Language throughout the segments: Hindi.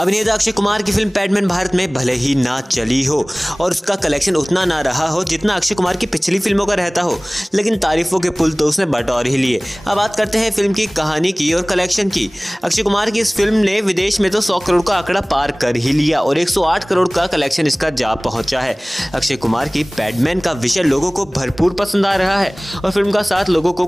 अभिनेता अक्षय कुमार की फ़िल्म पैडमैन भारत में भले ही ना चली हो, और उसका कलेक्शन उतना ना रहा हो जितना अक्षय कुमार की पिछली फ़िल्मों का रहता हो, लेकिन तारीफों के पुल तो उसने बटौर ही लिए। अब बात करते हैं फ़िल्म की कहानी की और कलेक्शन की। अक्षय कुमार की इस फ़िल्म ने विदेश में तो सौ करोड़ का आंकड़ा पार कर ही लिया और एक सौ आठ करोड़ का कलेक्शन इसका जा पहुँचा है। अक्षय कुमार की पैडमैन का विषय लोगों को भरपूर पसंद आ रहा है और फ़िल्म का साथ लोगों को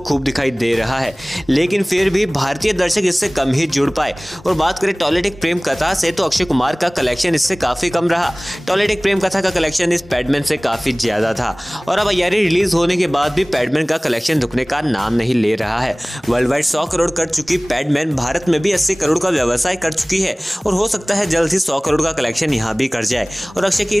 खूब दिखाई दे रहा है। लेकिन फिर भी भारतीय दर्शक इससे कम ही जुड़ पाए। और बात करें टॉयलेटिक प्रेम कथा से तो अक्षय कुमार का कलेक्शन इससे काफ़ी कम रहा। टॉयलेट एक प्रेम कथा का कलेक्शन इस पैडमैन से काफ़ी ज़्यादा था। और अब अयारी रिलीज़ होने के बाद भी पैडमैन का कलेक्शन रुकने का नाम नहीं ले रहा है। वर्ल्ड वाइड सौ करोड़ कर चुकी पैडमैन भारत में भी अस्सी करोड़ का व्यवसाय कर चुकी है। और हो सकता है जल्द ही सौ करोड़ का कलेक्शन यहाँ भी कर जाए। और अक्षय की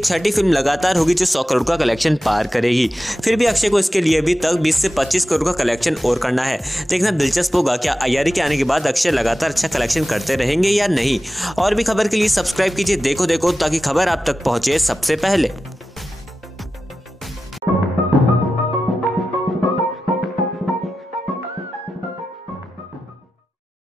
छठी फ़िल्म लगातार होगी जो सौ करोड़ का कलेक्शन पार करेगी। फिर भी अक्षय को इसके लिए भी तक बीस से पच्चीस करोड़ का कलेक्शन और करना है। देखना दिलचस्प होगा, क्या अयारी के आने के बाद अक्षय लगातार अच्छा कलेक्शन करते रहेंगे या नहीं। और भी खबर के लिए सब्सक्राइब कीजिए। देखो देखो ताकि खबर आप तक पहुँचे सबसे पहले।